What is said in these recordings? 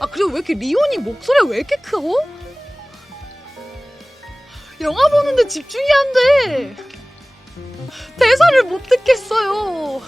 아 그리고 왜 이렇게 리온이 목소리가 왜 이렇게 커? 영화 보는데 집중이 안 돼. 대사를 못 듣겠어요.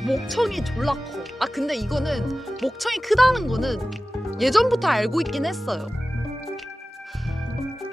목청이 졸라 커. 아 근데 이거는 목청이 크다는 거는 예전부터 알고 있긴 했어요.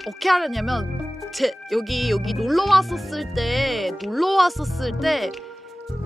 어떻게 알았냐면 제 여기 여기 놀러 왔었을 때 놀러 왔었을 때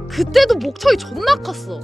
그때도 목청이 존나 컸어.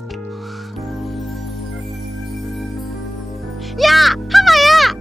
야 하마야!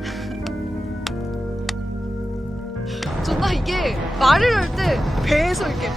존나 이게 말을 할 때 배에서 이렇게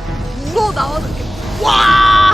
우러 나와서 이렇게 와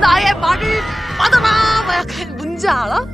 나의 말을 받아라 막 약간 뭔지 알아?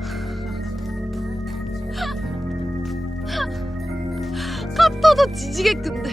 카터도 뒤지게 큰데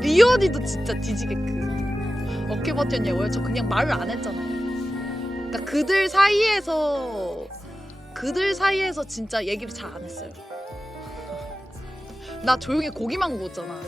리언이도 진짜 뒤지게 크 어깨 버텼냐고요? 저 그냥 말을 안 했잖아요 그러니까 그들 사이에서 그들 사이에서 진짜 얘기를 잘 안 했어요. 나 조용히 고기만 구웠잖아.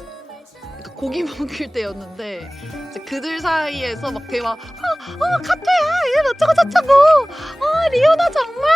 그러니까 고기 먹을 때였는데 이제 그들 사이에서 막 대화 어, 어 카페야! 얘 어쩌고 저쩌고 어 리오나 정말?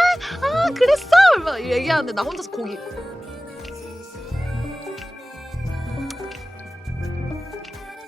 아 그랬어! 막 얘기하는데 나 혼자서 고기.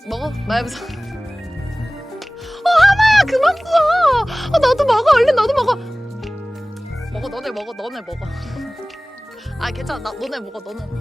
먹어 말면서 어 하마야! 그만 구워! 어 나도 먹어! 얼른 먹어 먹어 너네 먹어 너네 먹어. 아 괜찮아. 나 너네 먹어 너네 먹어.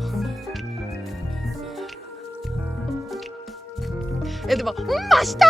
애들 막 음 맛있다!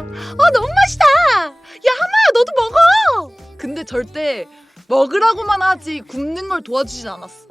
어 너무 맛있다! 야 하마야 너도 먹어! 근데 절대 먹으라고만 하지 굽는 걸 도와주진 않았어.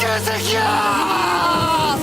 개새끼야!